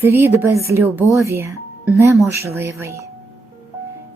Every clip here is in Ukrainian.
Світ без любові неможливий,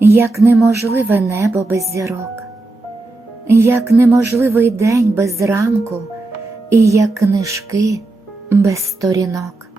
як неможливе небо без зірок, як неможливий день без ранку, і як книжки без сторінок.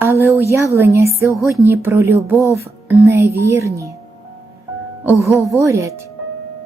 Але уявлення сьогодні про любов невірні. Говорять,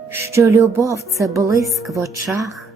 що любов це блиск в очах,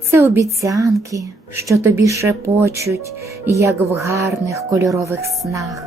це обіцянки, що тобі шепочуть, як в гарних кольорових снах.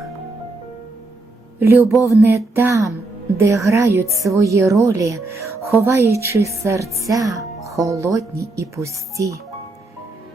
Любов не там, де грають свої ролі, ховаючи серця холодні і пусті,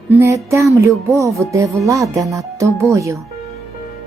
не там любов, де влада над тобою,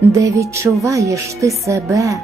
де відчуваєш ти себе,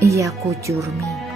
як у тюрмі.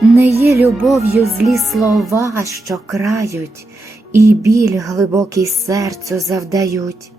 Не є любов'ю злі слова, що крають, і біль глибокий серцю завдають,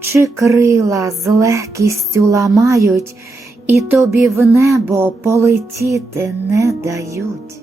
чи крила з легкістю ламають, і тобі в небо полетіти не дають.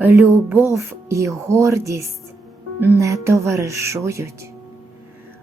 Любов і гордість не товаришують,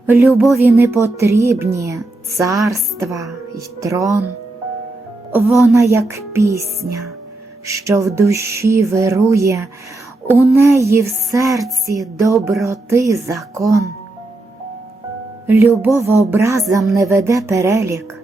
любові не потрібні царства й трон, вона як пісня що в душі вирує, у неї в серці доброти закон. Любов образам не веде перелік,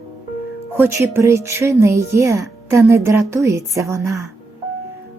хоч і причини є, та не дратується вона.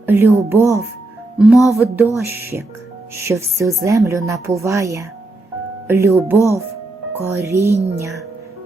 Любов, мов дощик, що всю землю напуває, любов коріння,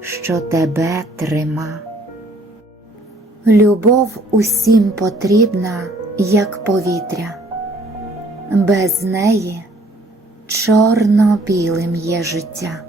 що тебе трима. Любов усім потрібна, як повітря, без неї чорно-білим є життя,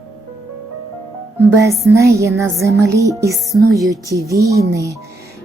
без неї на землі існують війни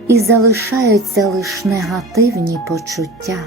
і залишаються лиш негативні почуття.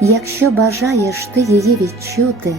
Якщо бажаєш ти її відчути,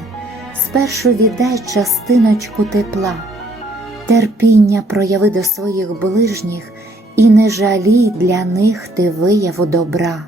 спершу віддай частиночку тепла, терпіння прояви до своїх ближніх і не жалій для них ти вияву добра.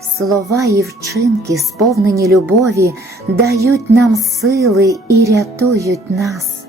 Слова і вчинки, сповнені любові, дають нам сили і рятують нас.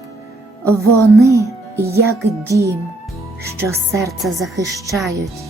Вони, як дім, що серце захищають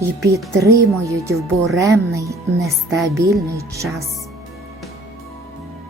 і підтримують в буремний нестабільний час.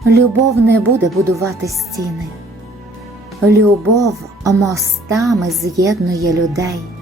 Любов не буде будувати стіни. Любов мостами з'єднує людей.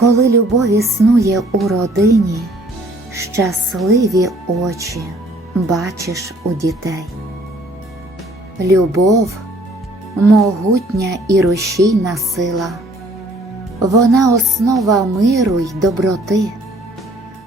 Коли любов існує у родині, щасливі очі бачиш у дітей. Любов могутня і рушійна сила, вона основа миру й доброти,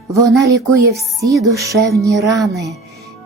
вона лікує всі душевні рани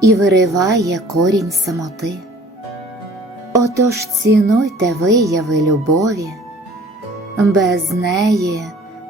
і вириває корінь самоти. Отож цінуйте вияви любові, без неї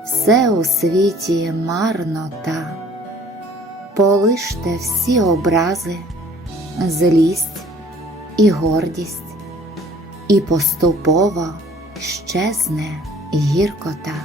все у світі марнота. Полиште всі образи, злість і гордість, і поступово щезне гіркота.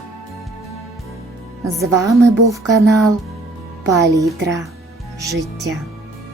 З вами був канал Палітра життя.